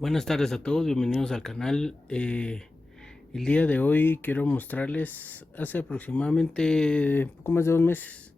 Buenas tardes a todos, bienvenidos al canal. Eh, el día de hoy quiero mostrarles, hace aproximadamente poco más de dos meses,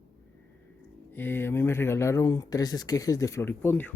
eh, a mí me regalaron tres esquejes de floripondio,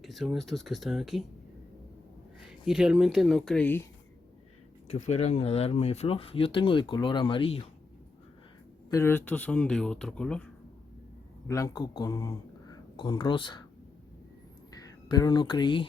que son estos que están aquí. Y realmente no creí que fueran a darme flor. Yo tengo de color amarillo, pero estos son de otro color, blanco con, con rosa pero no creí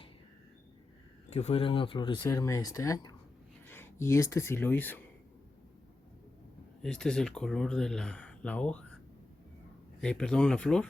que fueran a florecerme este año. Y este sí lo hizo. Este es el color de la, hoja. Eh, perdón, la flor.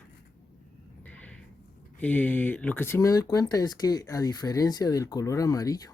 Eh, lo que sí me doy cuenta es que a diferencia del color amarillo,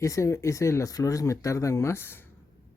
ese, ese las flores me tardan más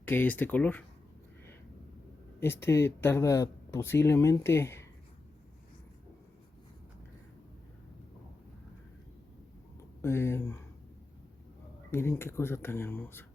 que este color. Este tarda posiblemente Eh, miren qué cosa tan hermosa.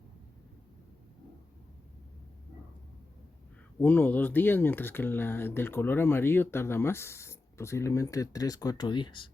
Uno o dos días, mientras que la del color amarillo tarda más, posiblemente tres, cuatro días.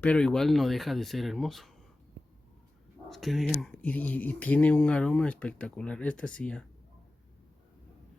Pero igual no deja de ser hermoso. Es que vean, y, tiene un aroma espectacular. Esta sí ya,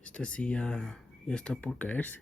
esta sí ya, ya está por caerse.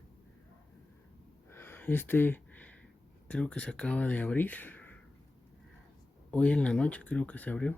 Este creo que se acaba de abrir. Hoy en la noche creo que se abrió.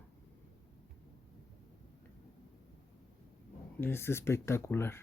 Es espectacular.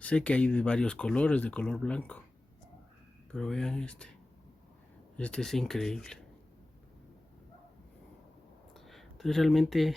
Sé que hay de varios colores de color blanco pero vean este. Este es increíble. Entonces realmente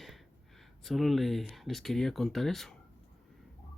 solo les quería contar eso.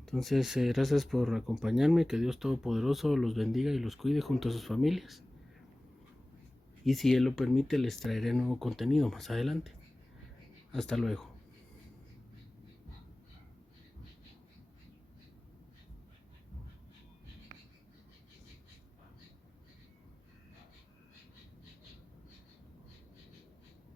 Entonces eh, gracias por acompañarme que Dios Todopoderoso los bendiga y los cuide junto a sus familias y si Él lo permite les traeré nuevo contenido más adelante. Hasta luego.